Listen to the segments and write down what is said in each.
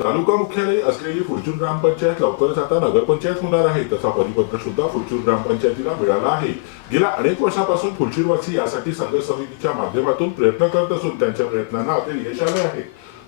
तालुका मुख्यालय असलेली फुलचूर ग्रामपंचायत लवकरच आता नगरपंचायत होणार आहे. तसा परिपत्र सुद्धा फुलचूर ग्रामपंचायतीला मिळाला आहे. गेल्या अनेक वर्षापासून फुलचूरवासी यासाठी संघ समितीच्या माध्यमातून प्रयत्न करत असून त्यांच्या प्रयत्नांना आता यश आले आहे.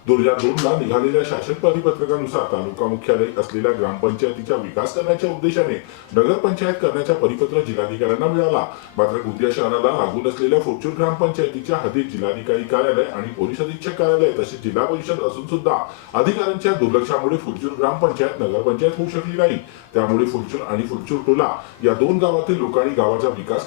दोन हजार दोन ला निघालेल्या शासन परिपत्रकानुसार तालुका मुख्यालय असलेल्या ग्रामपंचायतीचा विकास करण्याच्या उद्देशाने नगरपंचायत करण्याचा परिपत्र जिल्हाधिकाऱ्यांना मिळाला. मात्र गोंदिया शहराला लागून असलेल्या फुलचूर ग्रामपंचायतीच्या हद्दीत जिल्हाधिकारी कार्यालय आणि पोलीस अधीक्षक कार्यालय तसेच जिल्हा परिषद असून सुद्धा अधिकाऱ्यांच्या दुर्लक्षामुळे फुलचूर ग्रामपंचायत नगरपंचायत होऊ शकली नाही. त्यामुळे फुलचूर आणि फुलचूर टोला या दोन गावातील लोकांनी गावाचा विकास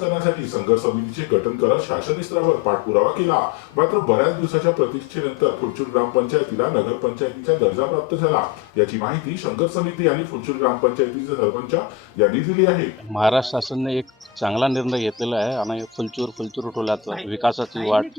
करण्यासाठी संघर्ष समितीचे गठन करत शासन स्तरावर पाठपुरावा केला. मात्र बऱ्याच दिवसाच्या प्रतीक्षेनंतर फुलचूर ग्रामपंचायतीला नगरपंचायतीचा दर्जा प्राप्त झाला. याची माहिती संघर्ष समिती आणि फुलचूर ग्रामपंचायतीचे सरपंच यांनी दिली आहे. महाराष्ट्र शासनाने एक चांगला निर्णय घेतलेला आहे आणि फुलचूर फुलचूर टोल्याचा विकासाची वाट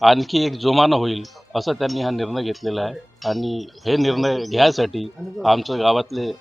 आणखी एक जोमानं होईल असं त्यांनी हा निर्णय घेतलेला आहे. आणि हे निर्णय घ्यायसाठी आमच्या गावातले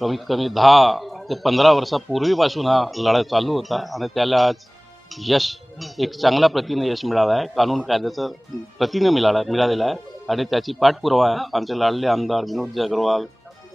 कमीत कमी दहा ते पंधरा वर्षापूर्वीपासून हा लढा चालू होता आणि त्याला आज यश एक चांगल्या प्रतीने यश मिळालं आहे. कानून कायद्याचं प्रतीने मिळाला मिळालेलं आहे. आणि त्याची पाठपुरावा आमचे लाडले आमदार विनोदजी अग्रवाल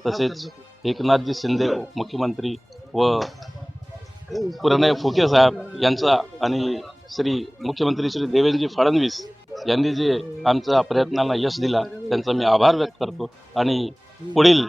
तसेच एकनाथजी शिंदे मुख्यमंत्री व प्रणय फुके साहेब यांचा आणि श्री मुख्यमंत्री श्री देवेंद्रजी फडणवीस यांनी जे आमच्या प्रयत्नांना यश दिला त्यांचा मी आभार व्यक्त करतो. आणि पुढील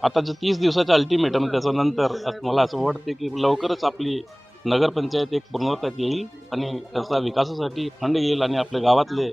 आता जे तीस दिवसाच्या अल्टिमेटम त्याच्यानंतर मला असं वाटते की लवकरच आपली नगरपंचायत एक पूर्णत्वात येईल आणि त्याचा विकासासाठी फंड येईल आणि आपल्या गावातले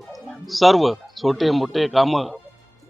सर्व छोटे मोठे कामं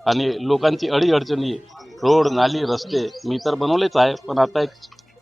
आणि लोकांची अडीअडचणी रोड नाली रस्ते मी तर बनवलेच आहे पण आता एक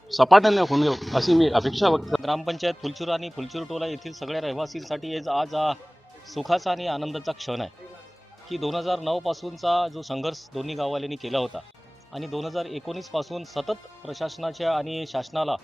सपाट्याने होऊन अशी मी अपेक्षा व्यक्त ग्रामपंचायत फुलचूर आणि फुलचूर टोला येथील सगळ्या रहिवासींसाठी आज आज हा सुखाचा आणि आनंदाचा क्षण आहे की दोन हजार नऊपासूनचा जो संघर्ष दोन्ही गाववाल्यांनी केला होता आणि दोन हजार एकोणीसपासून सतत प्रशासनाच्या आणि शासनाला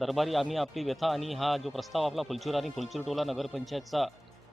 दरबारी आम्ही आपली व्यथा आणि हा जो प्रस्ताव आपला फुलचूर आणि फुलचूर टोला नगरपंचायतचा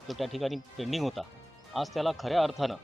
जो त्या ठिकाणी पेंडिंग होता. आज त्याला खऱ्या अर्थानं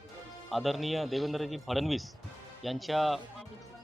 आदरणीय देवेंद्रजी फडणवीस यांच्या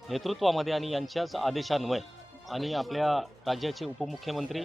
नेतृत्वामध्ये आणि यांच्याच आदेशान्वये आणि आपल्या राज्याचे उपमुख्यमंत्री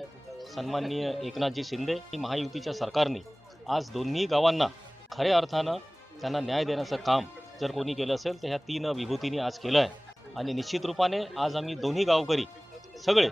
सन्माननीय एकनाथजी शिंदे महायुतीच्या सरकारने आज दोन्ही गावांना खऱ्या अर्थानं त्यांना न्याय देण्याचं काम जर कोणी केलं असेल तर ह्या तीन विभूतींनी आज केलं आहे आणि निश्चित रूपाने आज आम्ही दोन्ही गावकरी सगळे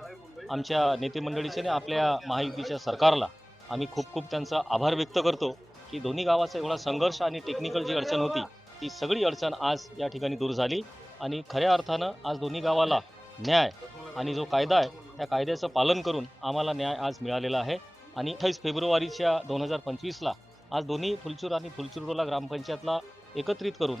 आमच्या नेतेमंडळीचे आणि आपल्या महायुतीच्या सरकारला आम्ही खूप खूप त्यांचा आभार व्यक्त करतो. की दोन्ही गावाचा एवढा संघर्ष आणि टेक्निकल जी अडचण होती ती सगळी अडचण आज या ठिकाणी दूर झाली. आणि खऱ्या अर्थानं आज दोन्ही गावाला न्याय आणि जो कायदा आहे त्या कायद्याचं पालन करून आम्हाला न्याय आज मिळालेला आहे. आणि अठ्ठावीस फेब्रुवारीच्या दोन हजार पंचवीसला आज दोन्ही फुलचूर आणि फुलचूरडोला ग्रामपंचायतला एकत्रित करून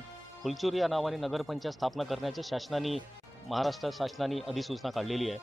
फुलचूर या नावाने नगरपंचायत स्थापना करण्याच्या शासनाने महाराष्ट्र शासनाने अधिसूचना काढलेली आहे.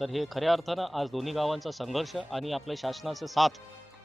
तर हे खऱ्या अर्थानं आज दोन्ही गावांचा संघर्ष आणि आपल्या शासनाचं साथ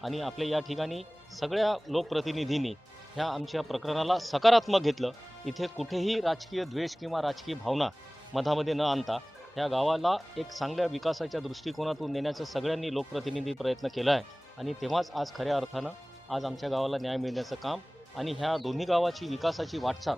आणि आपल्या या ठिकाणी सगळ्या लोकप्रतिनिधींनी ह्या आमच्या प्रकरणाला सकारात्मक घेतलं. इथे कुठेही राजकीय द्वेष किंवा राजकीय भावना मधामध्ये न आणता ह्या गावाला एक चांगल्या विकासाच्या दृष्टिकोनातून नेण्याचा सगळ्यांनी लोकप्रतिनिधी प्रयत्न केला आहे. आणि तेव्हाच आज खऱ्या अर्थानं आज आमच्या गावाला न्याय मिळण्याचं काम आणि ह्या दोन्ही गावाची विकासाची वाटचाल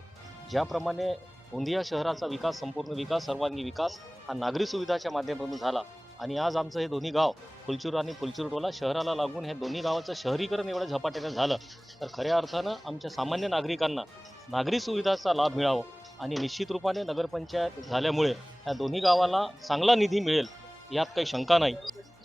ज्याप्रमाणे गोंदिया शहराचा विकास संपूर्ण विकास सर्वांगी विकास हा नागरी सुविधाच्या माध्यमातून झाला. आणि आज आमचं हे दोन्ही गाव फुलचूर आणि फुलचुर टोला शहराला लागून हे दोन्ही गावाचं शहरीकरण एवढ्या झपाट्याने झालं. तर खऱ्या अर्थानं आमच्या सामान्य नागरिकांना नागरी सुविधाचा लाभ मिळावा आणि निश्चित रूपाने नगरपंचायत झाल्यामुळे या दोन्ही गावाला चांगला निधी मिळेल यात काही शंका नाही.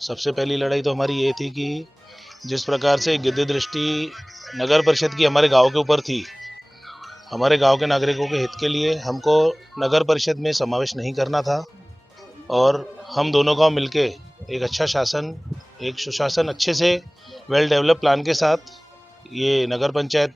सबसे पहली लड़ाई तो हमारी ये थी कि जिस प्रकार से गिद्ध दृष्टि नगर परिषद की हमारे गांव के ऊपर थी हमारे गाँव के नागरिकों के हित के लिए हमको नगर परिषद में समावेश नहीं करना था और हम दोनों गाँव मिलके एक अच्छा शासन, एक सुशासन अच्छे से वेल डेवलप प्लान के साथ ये नगर पंचायत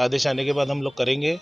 आदेश आने के बाद हम लोग करेंगे।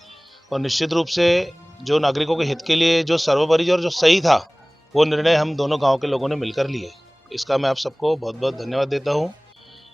और निश्चित रूप से जो नागरिकों के हित के लिए जो सर्वोपरि और जो सही था, वो निर्णय हम दोनों गाँव के लोगों ने मिलकर लिए। इसका मैं आप सबको बहुत बहुत धन्यवाद देता हूँ।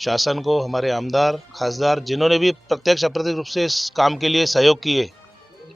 शासन को, हमारे आमदार, खासदार, जिन्होंने भी प्रत्यक्ष अप्रत्यक्ष रूप से इस काम के लिए सहयोग किए,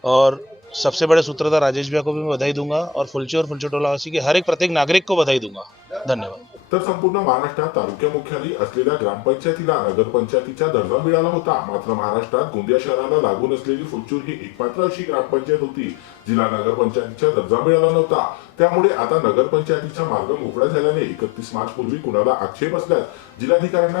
और सबसे बड़े सूत्रधार राजेश भैया को भी मैं बधाई दूँगा, और फुलची और फुलचे टोलावासी के हर एक प्रत्येक नागरिक को बधाई दूँगा। धन्यवाद। तर संपूर्ण महाराष्ट्रात तालुक्या मुख्यालयी असलेल्या ग्रामपंचायतीला नगरपंचायतीचा दर्जा मिळाला होता. मात्र महाराष्ट्रात गोंदिया शहराला लागून असलेली फुलचूर ही एकमात्र अशी ग्रामपंचायत होती. जिला नगरपंचायतीचा दर्जा मिळाला नव्हता. त्यामुळे आता नगरपंचायतीचा मार्ग मोकळा झाल्याने एकतीस मार्च पूर्वी कुणाला आक्षेप असल्यास जिल्हाधिकाऱ्यांना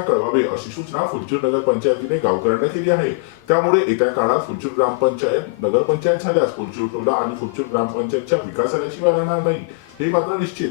कळवावे अशी सूचना फुलचूर नगरपंचायतीने गावकऱ्यांना केली आहे. त्यामुळे येत्या काळात फुलचूर ग्रामपंचायत नगरपंचायत झाल्यास फुलचूर टोला आणि फुलचूर ग्रामपंचायतच्या विकासाशिवाय राहणार नाही. हे मात्र निश्चित.